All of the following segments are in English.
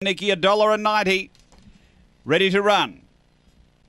Nicky, a dollar and ninety. Ready to run.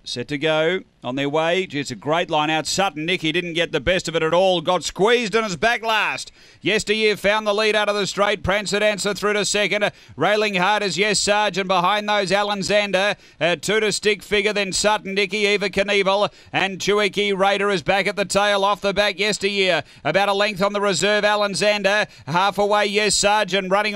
Set to go on their way. It's a great line out. Sutton Nicky didn't get the best of it at all. Got squeezed and his back last. Yesteryear found the lead out of the straight. Prancer Dancer through to second. Railing hard as Yes Sergeant. Behind those, Alan Zander. Uh, two to stick figure. Then Sutton Nicky, Eva Knievel. And Chewiki Raider is back at the tail. Off the back, Yesteryear. About a length on the reserve, Alan Zander. Half away, Yes Sergeant. Running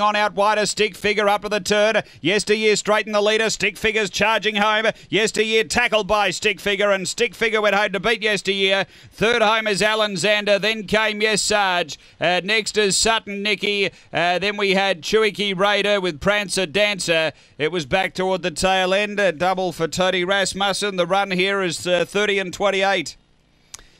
on out wider. Stick figure up to the turn. Yesteryear straighten the leader. Stick figures charging home. Yesteryear tackled by Stick figure and Stick Figure went home to beat yesteryear. Third home is Alan Zander. Then came Yes Sarge. Uh, next is Sutton Nicky. Uh, then we had Chewiki Raider with Prancer Dancer. It was back toward the tail end. A double for Tony Rasmussen. The run here is uh, 30 and 28.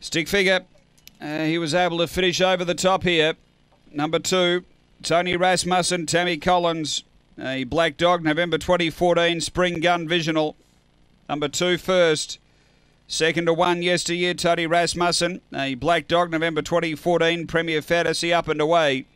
Stick Figure. Uh, he was able to finish over the top here. Number two, Tony Rasmussen, Tammy Collins. A Black Dog, November 2014, Spring Gun Visional. Number two first. Second to one yesteryear, Tony Rasmussen. A Black Dog, November 2014, Premier Fantasy up and away.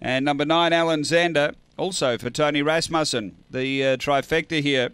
And number nine, Alan Zander, also for Tony Rasmussen. The uh, trifecta here.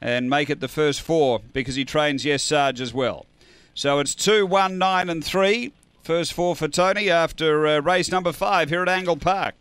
And make it the first four because he trains Yes Sarge as well. So it's two, one, nine, and three. First four for Tony after uh, race number five here at Angle Park.